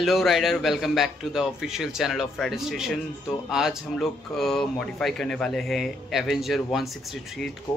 Hello rider welcome back to the official channel of rider station तो आज हम लोग मॉडिफाई करने वाले हैं एवेंजर 163 को।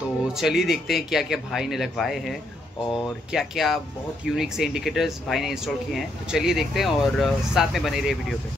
तो चलिए देखते हैं क्या क्या भाई ने लगवाए हैं और क्या क्या बहुत यूनिक से इंडिकेटर्स भाई ने इंस्टॉल किए हैं। तो चलिए देखते हैं और साथ में बने रहे वीडियो पे।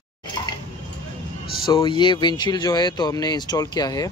सो so, ये विंडशील्ड जो है तो हमने इंस्टॉल किया है।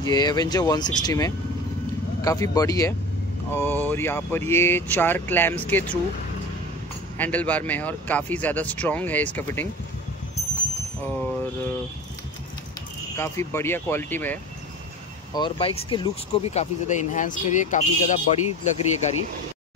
ये एवेंजर 160 में काफ़ी बड़ी है और यहाँ पर ये चार क्लैम्स के थ्रू हैंडल बार में है और काफ़ी ज़्यादा स्ट्रॉन्ग है इसका फिटिंग और काफ़ी बढ़िया क्वालिटी में है। और बाइक्स के लुक्स को भी काफ़ी ज़्यादा इन्हांस करिए काफ़ी ज़्यादा बड़ी लग रही है गाड़ी।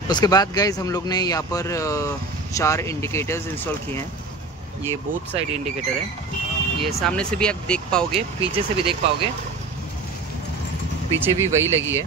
उसके बाद गाइज़ हम लोग ने यहाँ पर चार इंडिकेटर्स इंस्टॉल किए हैं। ये बोथ साइड इंडिकेटर है। ये सामने से भी आप देख पाओगे, पीछे से भी देख पाओगे। पीछे भी वही लगी है।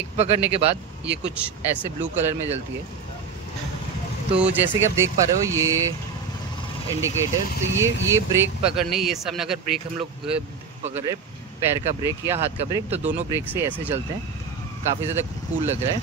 एक पकड़ने के बाद ये कुछ ऐसे ब्लू कलर में जलती है। तो जैसे कि आप देख पा रहे हो ये इंडिकेटर तो ये ये ब्रेक पकड़ने ये सामने अगर ब्रेक हम लोग पकड़ रहे पैर का ब्रेक या हाथ का ब्रेक तो दोनों ब्रेक से ऐसे चलते हैं। काफ़ी ज़्यादा कूल लग रहा है।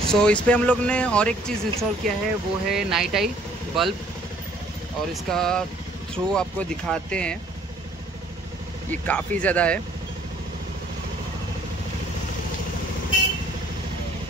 सो so, इस पर हम लोग ने और एक चीज़ इंस्टॉल किया है वो है नाइट आई बल्ब और इसका थ्रो आपको दिखाते हैं। ये काफ़ी ज़्यादा है।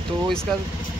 तो इसका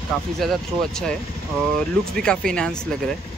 काफ़ी ज़्यादा थ्रो अच्छा है और लुक्स भी काफ़ी इन्हांस लग रहा है।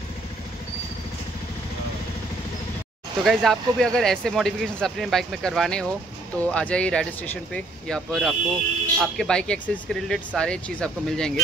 तो गाइज़ आपको भी अगर ऐसे मॉडिफिकेशन अपने बाइक में करवाने हो तो आ जाइए राइड स्टेशन पे। यहाँ पर आपको, आपके बाइक एक्सेस के रिलेटेड सारे चीज़ आपको मिल जाएँगे।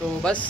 तो बस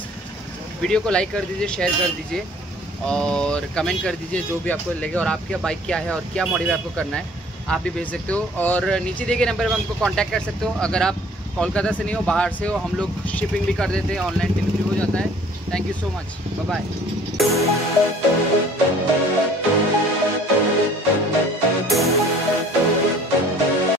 वीडियो को लाइक कर दीजिए शेयर कर दीजिए और कमेंट कर दीजिए जो भी आपको लगे और आपकी बाइक क्या है और क्या मॉडिफाई आपको करना है, आप भी भेज सकते हो। और नीचे दिए गए नंबर पर हमको कांटेक्ट कर सकते हो। अगर आप कोलकाता से नहीं हो, बाहर से हो, हम लोग शिपिंग भी कर देते हैं ऑनलाइन डिलीवरी हो जाता है। Thank you so much bye